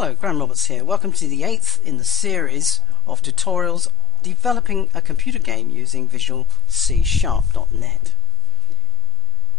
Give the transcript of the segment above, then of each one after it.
Hello, Graham Roberts here. Welcome to the eighth in the series of tutorials developing a computer game using Visual C Sharp.net.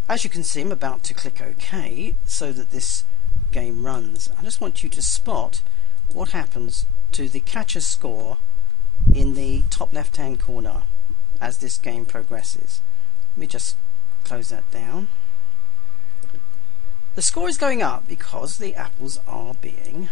As you can see, I'm about to click OK so that this game runs. I just want you to spot what happens to the catcher score in the top left hand corner as this game progresses. Let me just close that down. The score is going up because the apples are being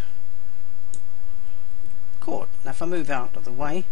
caught. Now if I move out of the way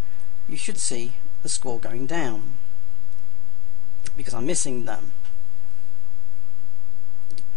you should see the score going down because I'm missing them.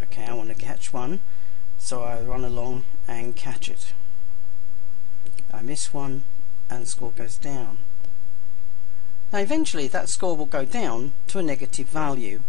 Okay, I want to catch one so I run along and catch it. I miss one and the score goes down. Now eventually that score will go down to a negative value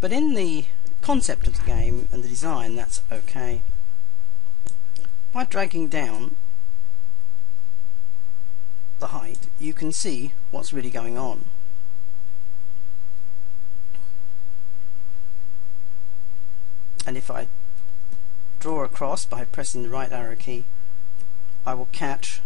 but in the concept of the game and the design that's okay. By dragging down the height you can see what's really going on. And if I draw across by pressing the right arrow key I will catch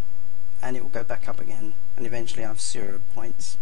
and it will go back up again and eventually I have zero points.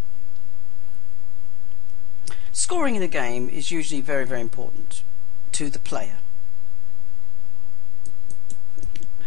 Scoring in a game is usually very very important to the player.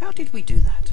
How did we do that?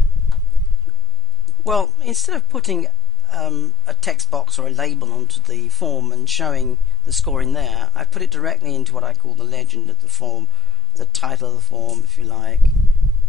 Well, instead of putting um, a text box or a label onto the form and showing the score in there, I put it directly into what I call the legend of the form, the title of the form, if you like,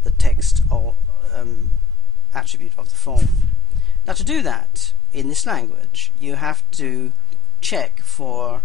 the text or um, attribute of the form. Now to do that in this language you have to check for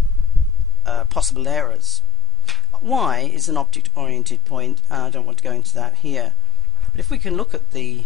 uh, possible errors. Y is an object oriented point and I don't want to go into that here. But if we can look at the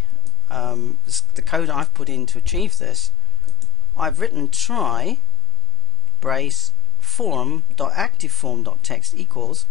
um, the code I've put in to achieve this, I've written try brace form.activeform.text equals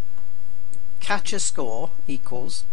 catcher score equals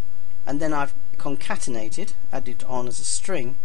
and then I've concatenated, added on as a string,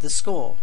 the score.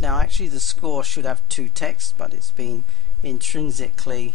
Now actually the score should have two texts but it's been intrinsically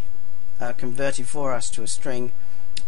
uh, converted for us to a string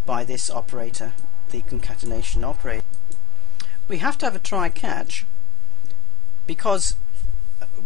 by this operator, the concatenation operator. We have to have a try catch because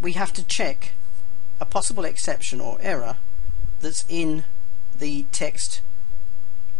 we have to check a possible exception or error that's in the text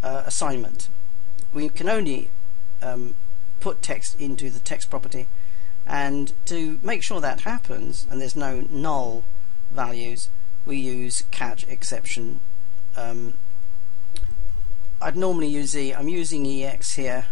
uh, assignment. We can only um, put text into the text property. And to make sure that happens and there's no null values we use catch exception. Um, I'd normally use E. I'm using EX here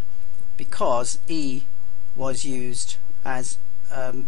because E was used as um,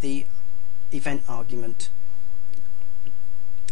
the event argument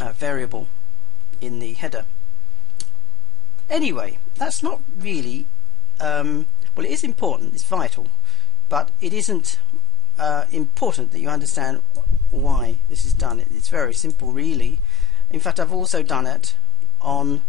uh, variable in the header anyway that's not really um, well, it is important, it's vital, but it isn't uh, important that you understand why this is done. It's very simple, really. In fact, I've also done it on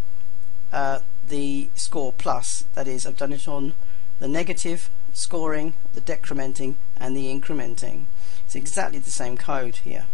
uh, the score plus, that is, I've done it on the negative scoring, the decrementing, and the incrementing. It's exactly the same code here.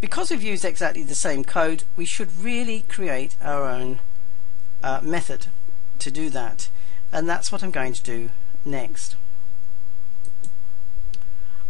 Because we've used exactly the same code, we should really create our own uh, method to do that and that's what I'm going to do next.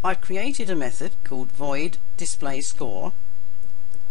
I've created a method called void display score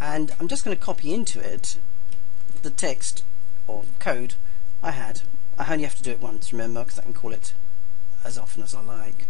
and I'm just going to copy into it the text or code I had. I only have to do it once remember because I can call it as often as I like.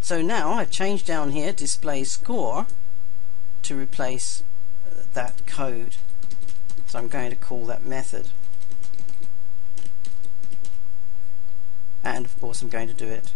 So now I've changed down here display score to replace that code. So I'm going to call that method. and of course I'm going to do it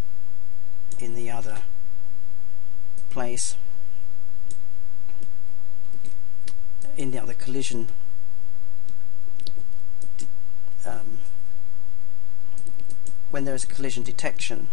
in the other place in the other collision um, when there is a collision detection.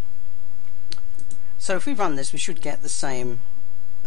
So if we run this we should get the same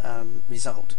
um, result.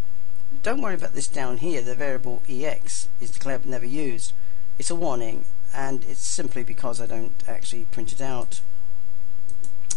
Don't worry about this down here. The variable ex is declared but never used. It's a warning and it's simply because I don't actually print it out.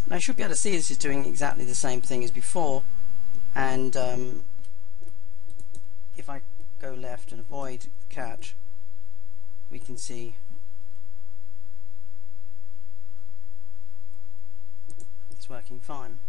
Now you should be able to see this is doing exactly the same thing as before and um, if I go left and avoid catch we can see it's working fine.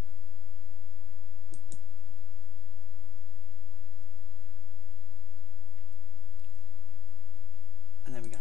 And there we go.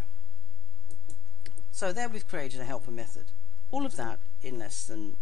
So there we've created a helper method. All of that in less than,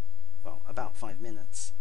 well, about five minutes.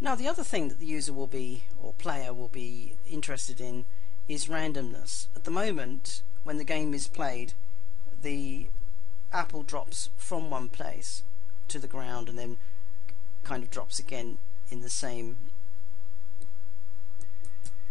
Now the other thing that the user will be, or player will be interested in is randomness. At the moment, when the game is played, the apple drops from one place to the ground and then kind of drops again in the same,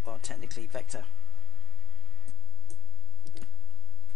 well technically vector.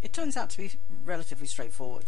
It turns out to be relatively straightforward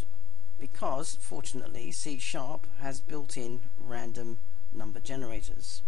because, fortunately, C Sharp has built-in random number generators.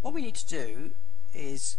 What we need to do is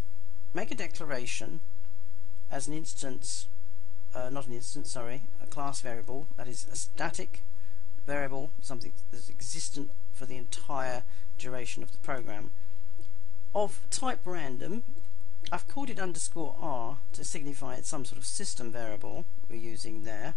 make a declaration as an instance, uh, not an instance, sorry, a class variable, that is a static variable, something that's existent for the entire duration of the program, of type random. I've called it underscore r to signify it's some sort of system variable we're using there,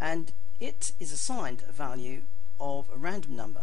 and it is assigned a value of a random number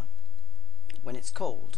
when it's called.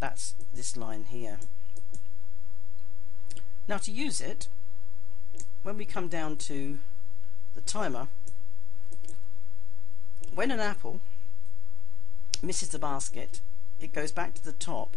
That's this line here. Now to use it, when we come down to the timer, when an apple misses the basket, it goes back to the top,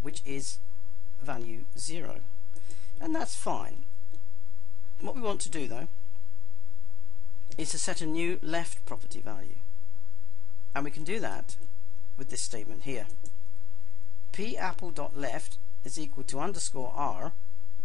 which is value 0. And that's fine. What we want to do though is to set a new left property value. And we can do that with this statement here. papple.left is equal to underscore r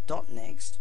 dot next,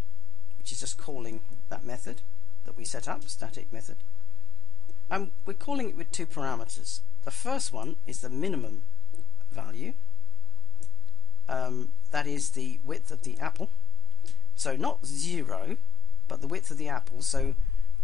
which is just calling that method that we set up, static method. And we're calling it with two parameters. The first one is the minimum value. Um, that is the width of the apple. So not zero, but the width of the apple so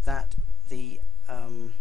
that the um,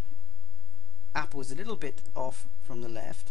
apple is a little bit off from the left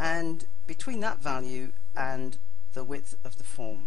and between that value and the width of the form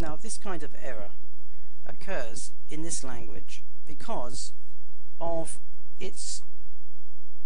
Now this kind of error occurs in this language because of its,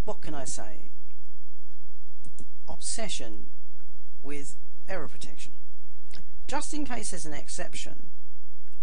what can I say, obsession with error protection. Just in case there's an exception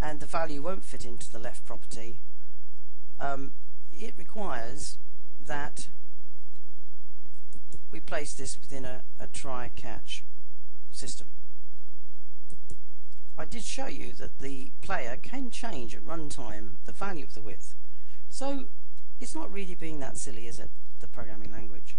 and the value won't fit into the left property, um, it requires that we place this within a, a try-catch system. I did show you that the player can change at runtime the value of the width. So it's not really being that silly, is it, the programming language?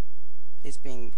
It's being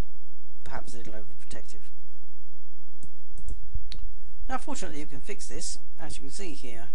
perhaps a little overprotective. Now fortunately you can fix this, as you can see here,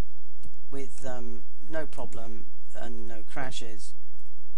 with um, no problem and no crashes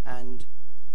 and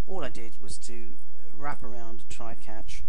all I did was to wrap around try catch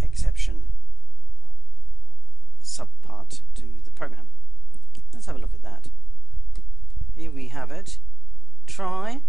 exception subpart to the program. Let's have a look at that. Here we have it. Try.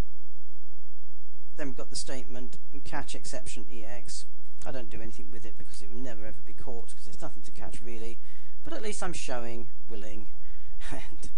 Then we've got the statement catch exception EX. I don't do anything with it because it will never ever be caught because there's nothing to catch really. But at least I'm showing, willing, and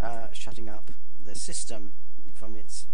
uh, shutting up the system from its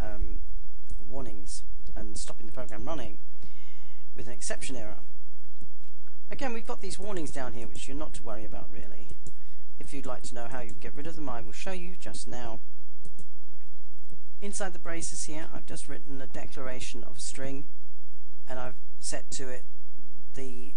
um, warnings and stopping the program running with an exception error. Again, we've got these warnings down here which you're not to worry about really. If you'd like to know how you can get rid of them, I will show you just now. Inside the braces here, I've just written a declaration of a string, and I've set to it the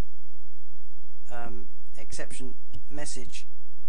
um, exception message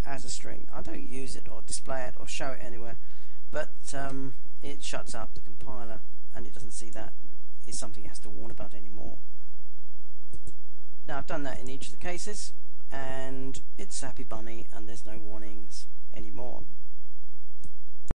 as a string. I don't use it or display it or show it anywhere, but um, it shuts up the compiler and it doesn't see that is something it has to warn about anymore. Now I've done that in each of the cases and it's Happy Bunny and there's no warnings anymore.